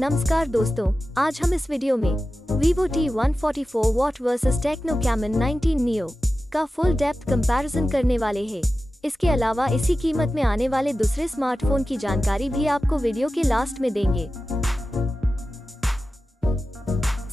नमस्कार दोस्तों, आज हम इस वीडियो में Vivo T144 watt versus Tecno Camon 19 Neo का फुल डेप्थ कंपैरिजन करने वाले हैं। इसके अलावा इसी कीमत में आने वाले दूसरे स्मार्टफ़ोन की जानकारी भी आपको वीडियो के लास्ट में देंगे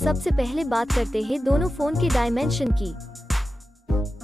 सबसे पहले बात करते हैं दोनों फ़ोन के डायमेंशन की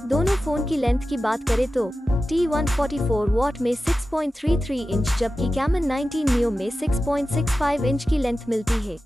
दोनों फ़ोन की लेंथ की बात करें तो T144 वॉट में 6.33 इंच जबकि कैमन 19 न्यू में 6.65 इंच की लेंथ मिलती है।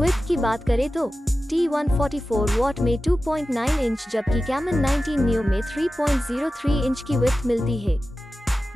विथ की बात करें तो T144 वॉट में 2.9 इंच जबकि कैमन 19 न्यू में 3.03 इंच की विथ मिलती है।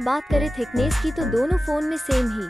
बात करें थिकनेस की तो दोनों फ़ोन में सेम ही।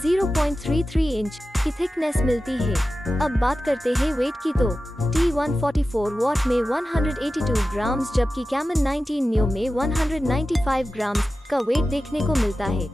0.33 इंच की थिकनेस मिलती है। अब बात करते हैं वेट की तो। T144 वॉट में 182 ग्राम्स जबकि कैमन 19 न्यू में 195 ग्राम्स का वेट देखने को मिलता है,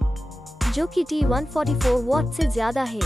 जो कि T144 वॉट से ज़्यादा है।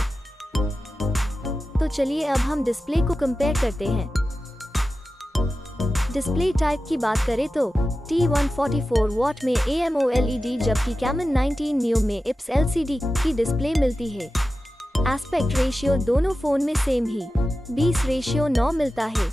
तो चलिए अब हम डिस्प्ले को कंपेयर करते हैं। डिस्प्ले टाइप की बात करें तो T144 वॉट में ए एम ओ AMOLED जबकि कैमन 19 न्यू में IPS LCD की डिस्प्ले मिलती है। एस्पेक्ट रेशियो दोनों फ़ोन में सेम ही। 20 रेशियो 9 मिलता है।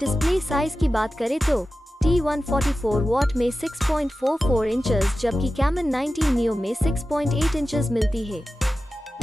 डिस्प्ले साइज़ की बात करें तो T144 वॉट में 6.44 इंचेस जबकि कैमन 19 न्यू में 6.8 इंचेस मिलती है।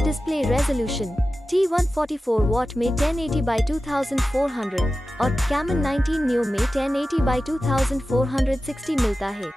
डिस्प्ले रेजोल्यूशन T144 वॉट में 1080 by 2400 और कैमन 19 न्यू में 1080 by 2460 मिलता है।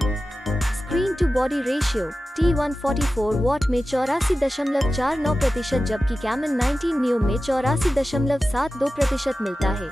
Screen to body ratio T144 watt में चौरासी दशमलव चार नौ प्रतिशत जबकि कैमन 19 न्यू में चौरासी दशमलव सात दो प्रतिशत मिलता है।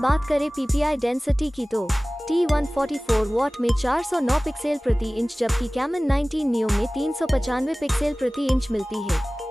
बात करें पीपीआई डेंसिटी की तो T144 वॉट में 409 पिक्सल प्रति इंच जबकि कैमन 19 न्यू में तीन पिक्सल प्रति इंच मिलती है।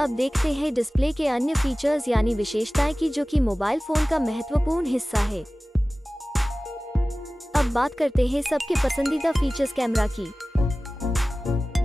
अब देखते हैं डिस्प्ले के अन्य फीचर्स यानी विशेषताएँ की जो कि मोबाइल फ़ोन का महत्वपूर्ण हिस्सा है। अब बात करते हैं सबके पसंदीदा फीचर्स कैमरा की।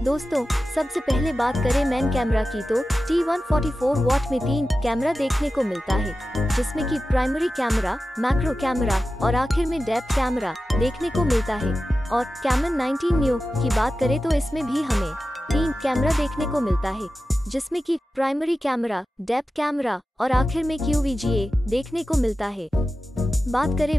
दोस्तों, सबसे पहले बात करें मैन कैमरा की तो T144 वॉट में तीन कैमरा देखने को मिलता है, जिसमें कि प्राइमरी कैमरा मैक्रो कैमरा और आखिर में डेप्थ कैमरा देखने को मिलता है। और कैमन 19 न्यू की बात करें तो इसमें भी हमें तीन कैमरा देखने को मिलता है, जिसमें कि प्राइमरी कैमरा डेप्थ कैमरा और आखिर में क्यूवीजीए देखने को मिलता है। बात करें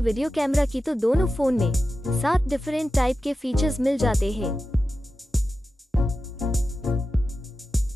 वीडियो कैमरा की तो दोनों फ़ोन में सात डिफरेंट टाइप के फीचर्स मिल जाते हैं।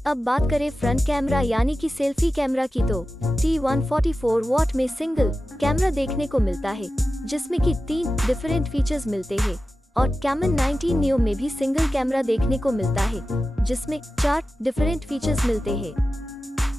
अब बात करें फ्रंट कैमरा यानी कि सेल्फी कैमरा की तो T144 वॉट में सिंगल कैमरा देखने को मिलता है, जिसमें कि तीन डिफरेंट फीचर्स मिलते हैं। और कैमन 19 न्यू में भी सिंगल कैमरा देखने को मिलता है जिसमें चार डिफरेंट फीचर्स मिलते हैं।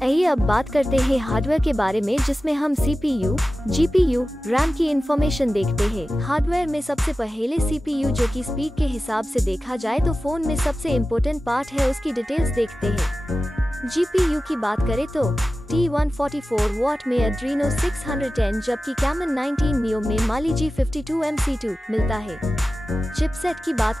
आइए अब बात करते हैं हार्डवेयर के बारे में जिसमें हम सीपीयू, जीपीयू, रैम की इंफॉर्मेशन देखते हैं। हार्डवेयर में सबसे पहले सीपीयू जो कि स्पीड के हिसाब से देखा जाए तो फ़ोन में सबसे इम्पोर्टेंट पार्ट है उसकी डिटेल्स देखते हैं। जीपीयू की बात करें तो T144 वॉट में Adreno 610 जबकि कैमन 19 Neo में Mali G52 MC2 मिलता है। चिपसेट की बात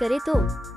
करें तो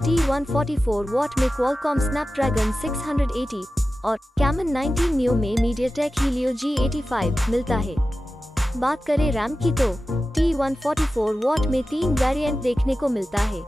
T144 वॉट में Qualcomm, Snapdragon 680 और Camon 19 Neo में मीडिया MediaTek Helio G85 मिलता है। बात करें रैम की तो T144 वॉट में तीन वेरिएंट देखने को मिलता है,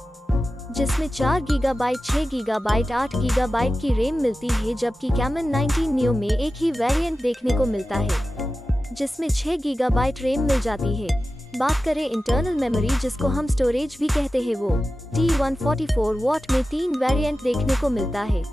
जिसमें 4 गीगाबाइट 6 गीगाबाइट 8 गीगाबाइट की रैम मिलती है, जबकि कैमन 19 न्यू में एक ही वेरिएंट देखने को मिलता है, जिसमें 6 गीगाबाइट रैम मिल जाती है। बात करें इंटरनल मेमोरी जिसको हम स्टोरेज भी कहते हैं वो T144 वॉट में तीन वेरिएंट देखने को मिलता है,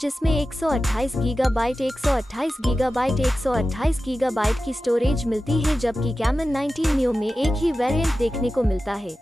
जिसमें 128 गीगाबाइट 128 गीगाबाइट 128 गीगाबाइट की स्टोरेज मिलती है, जबकि कैमन 19 न्यू में एक ही वेरिएंट देखने को मिलता है,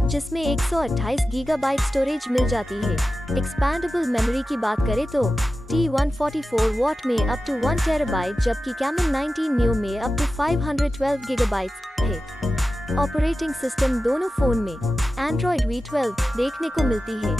जिसमें 128 गीगाबाइट स्टोरेज मिल जाती है। एक्सपैंडेबल मेमोरी की बात करें तो T144 वॉट में अप टू 1 टेराबाइट जबकि कैमन 19 न्यू में अप टू 512 गीगाबाइट है। ऑपरेटिंग सिस्टम दोनों फ़ोन में, Android V12 देखने को मिलती है।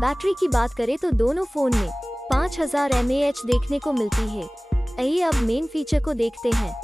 बैटरी की बात करें तो दोनों फ़ोन में 5000 mAh देखने को मिलती है। आइए अब मेन फीचर को देखते हैं।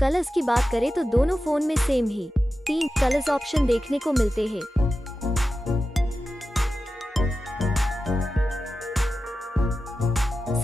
कलर्स की बात करें तो दोनों फ़ोन में सेम ही, तीन कलर्स ऑप्शन देखने को मिलते हैं।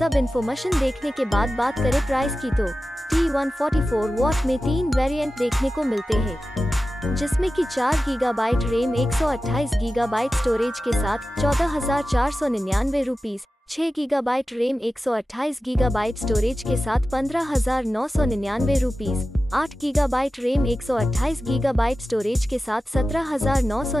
सब इन्फॉर्मेशन देखने के बाद बात करें प्राइस की तो T144 वॉट में तीन वेरिएंट देखने को मिलते हैं, जिसमें कि 4 गीगाबाइट रैम 128 गीगाबाइट स्टोरेज के साथ चौदह हज़ार चार सौ निन्यानवे रुपीज़ छह गीगाबाइट रैम 128 गीगाबाइट स्टोरेज के साथ पंद्रह हज़ार नौ सौ निन्यानवे रूपीज आठ गीगाबाइट रैम 128 गीगाबाइट स्टोरेज के साथ सत्रह हज़ार नौ सौ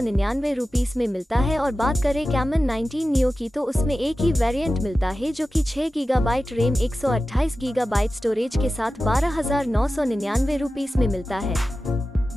निन्यानवे रूपीज में मिलता है और बात करें कैमन 19 नियो की तो उसमें एक ही वेरिएंट मिलता है जो कि छह गीगाबाइट रैम 128 गीगाबाइट स्टोरेज के साथ बारह हज़ार नौ सौ निन्यानवे रूपीज में मिलता है।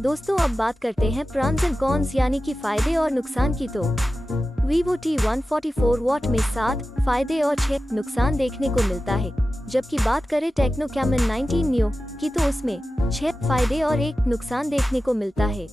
दोस्तों, अब बात करते हैं प्रॉन्स एंड कॉन्स, यानी कि फ़ायदे और नुकसान की तो। फोर्टी फोर वॉट में सात फ़ायदे और छह नुकसान देखने को मिलता है। जबकि बात करें टेक्नो कैमन 19 न्यू की तो उसमें छह फ़ायदे और एक नुकसान देखने को मिलता है।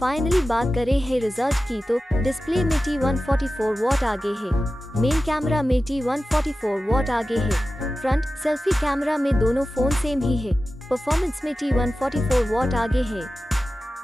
फाइनली बात करें है रिज़ल्ट की तो डिस्प्ले में T one forty four watt आगे है। मेन कैमरा में T one forty four watt आगे है। फ्रंट सेल्फी कैमरा में दोनों फ़ोन सेम ही है। परफॉर्मेंस में T one forty four watt आगे है।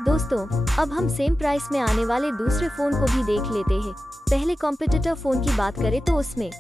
दोस्तों, अब हम सेम प्राइस में आने वाले दूसरे फ़ोन को भी देख लेते हैं। पहले कॉम्पिटिटर फ़ोन की बात करें तो उसमें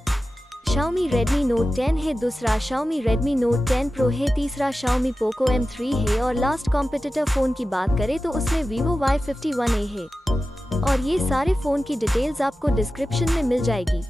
Xiaomi Redmi Note 10 है, दूसरा Xiaomi Redmi Note 10 Pro है, तीसरा Xiaomi Poco M3 है और लास्ट कॉम्पिटिटर फ़ोन की बात करें तो उसमें Vivo Y51a है। और ये सारे फ़ोन की डिटेल्स आपको डिस्क्रिप्शन में मिल जाएगी।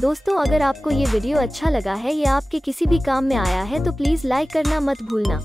दोस्तों, अगर आपको ये वीडियो अच्छा लगा है या आपके किसी भी काम में आया है तो प्लीज़ लाइक करना मत भूलना।